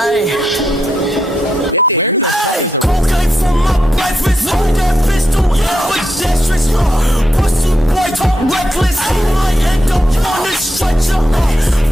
Hey. Hey. Cocaine for my breakfast. Hold that pistol. Yeah. Pedestrians. Pussy boy talk reckless. I might end up on the stretcher.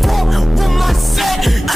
Fuck with my set. Get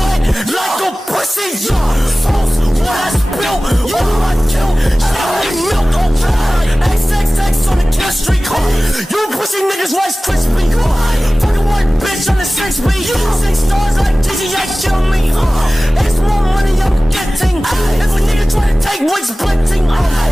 wet like a pussy. Yeah. Sauce what I spill. All I kill. Shit milk. Okay. XXX on the kill street. You pussy niggas Rice Krispie. Fucking white bitch on the six B. kill me. It's more money I'm getting. If a nigga try to take what's splitting.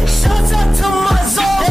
Shouts out to my zone.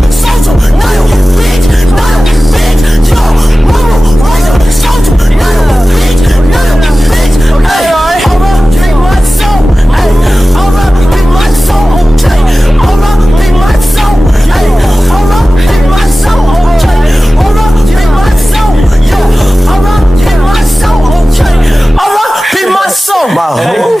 My. My who?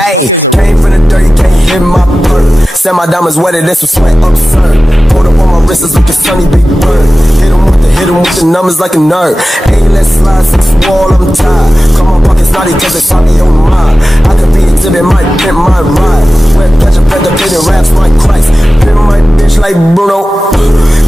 Hey, came from the dirty, can't hit my bird. Said my diamonds wetter, this was sweat absurd. Pulled up on my wrists looking sunny, big bird. Hit him with the, hit him with the numbers like a nerd. Hey, let's slide six wall, I'm tired. Call my pockets naughty cause they me on mine. I could be exhibit, might pimp my ride. Wet catch a pet, the pitting raps like Christ. Pimp my bitch like Bruno.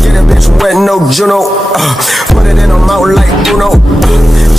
Get a bitch wet, no Juno. Uh, Put it in her mouth like Bruno.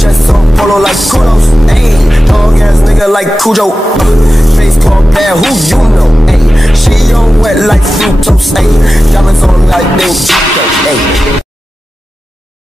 Chest on polo like kudos. Ayy, nigga like Cujo. Face called bad, who you know? Ayy, she on wet like fructose. Ayy, diamonds on like they Ayy.